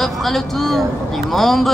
Je ferai le tour du monde.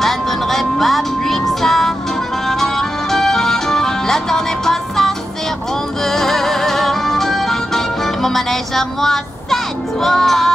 Ça ne donnerait pas plus que ça. La terre n'est pas assez ronde. Et mon manège à moi, c'est toi.